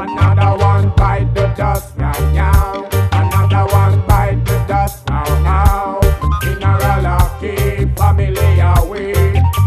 Another one bite the dust right now. Another one bite the dust right now. Funeral keep family away.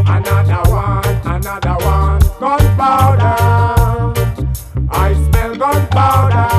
Another one, another one. Gunpowder. I smell gunpowder.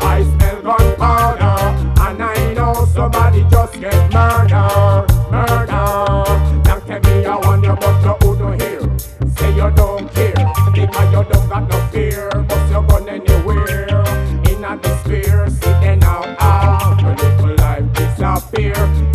I smell gunpowder. And I know somebody just get murdered.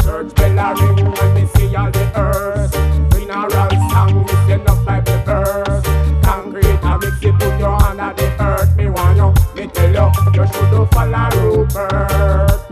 Church bell a ring when me see all the earth. Funeral song me send up Bible verse. Concrete I mix it put your hand at the earth. Me want you, me tell you, you should do follow Rupert.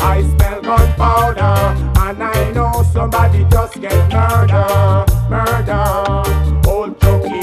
I smell gunpowder. And I know somebody just get murder. Murder. Old Chucky,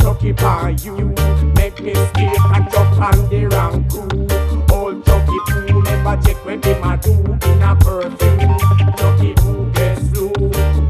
Chucky by you. Make mistake and jump on the wrong crew. Old Chucky Poo never check when him a do in a perfume. Chucky Poo get slew.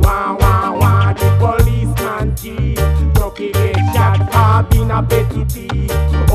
Wah wah wah. The policeman cheat. Chucky get shot for being a petty thief.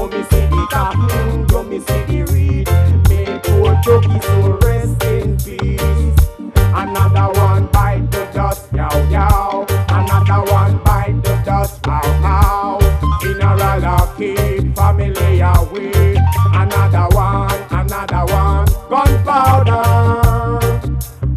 Make poor rest in peace. Another one bite the dust, yow yow. Another one bite the dust, how how. Funeral a keep family away. Another one, another one. Gunpowder.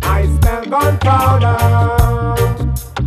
I smell gunpowder.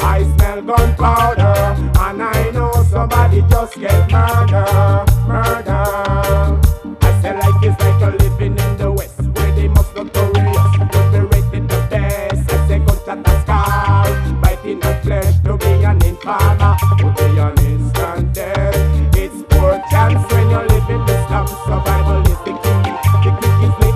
I smell gunpowder. And I know somebody just get murder,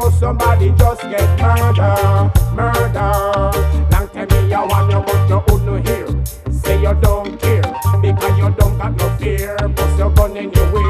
know somebody just get murder, murder. Long time me I want you, but you would no hear. Say you don't care because you don't got no fear, but you're gun anywhere. In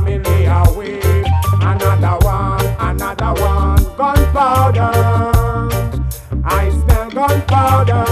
family away. Another one, another one. Gunpowder. I smell gunpowder.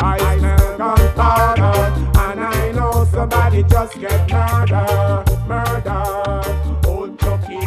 I smell gunpowder. And I know somebody just get murdered, murder. Old Chucky,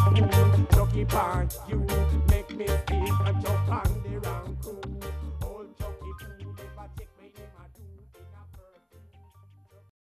Chucky Pan, you.